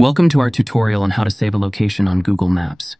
Welcome to our tutorial on how to save a location on Google Maps.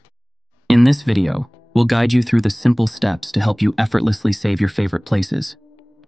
In this video, we'll guide you through the simple steps to help you effortlessly save your favorite places.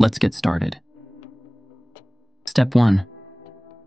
Let's get started. Step 1.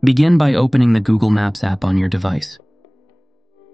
Begin by opening the Google Maps app on your device.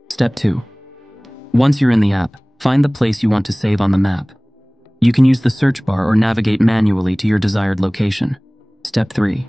Step 2. Once you're in the app, find the place you want to save on the map. You can use the search bar or navigate manually to your desired location. Step 3.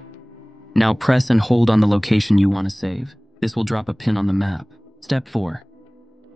Now press and hold on the location you want to save. This will drop a pin on the map. Step 4.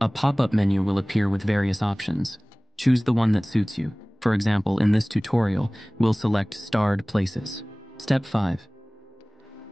A pop-up menu will appear with various options. Choose the one that suits you. For example, in this tutorial, we'll select starred places. Step 5.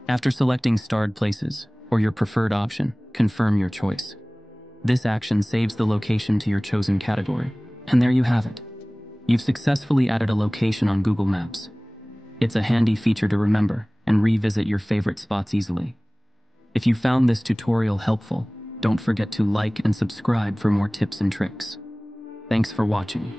After selecting starred places, or your preferred option, confirm your choice. This action saves the location to your chosen category. And there you have it. You've successfully added a location on Google Maps. It's a handy feature to remember and revisit your favorite spots easily. If you found this tutorial helpful, don't forget to like and subscribe for more tips and tricks. Thanks for watching.